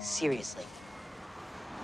seriously.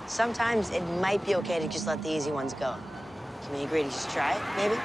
Sometimes it might be okay to just let the easy ones go. Can we agree to just try it, maybe?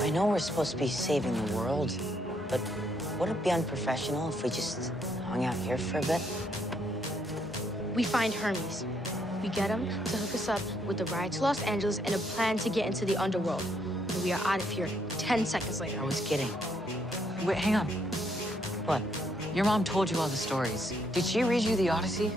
I know we're supposed to be saving the world, but would it be unprofessional if we just hung out here for a bit? We find Hermes. We get him to hook us up with a ride to Los Angeles and a plan to get into the underworld. And we are out of here 10 seconds later. I was kidding. Wait, hang on. What? Your mom told you all the stories. Did she read you the Odyssey?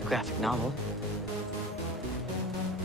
The graphic novel.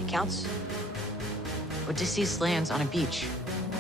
It counts? Odysseus lands on a beach.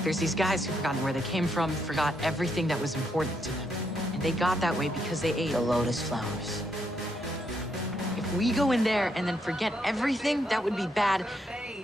There's these guys who've forgotten where they came from, forgot everything that was important to them. And they got that way because they ate. The lotus flowers. If we go in there and then forget everything, that would be bad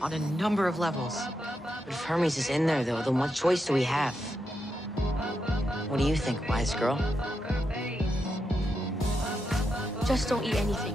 on a number of levels. But if Hermes is in there, though, then what choice do we have? What do you think, wise girl? Just don't eat anything.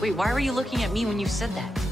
Wait, why were you looking at me when you said that?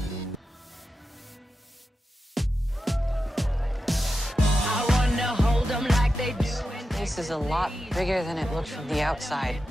This is a lot bigger than it looked from the outside.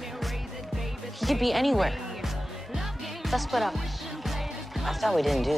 He could be anywhere. Let's split up. I thought we didn't do that.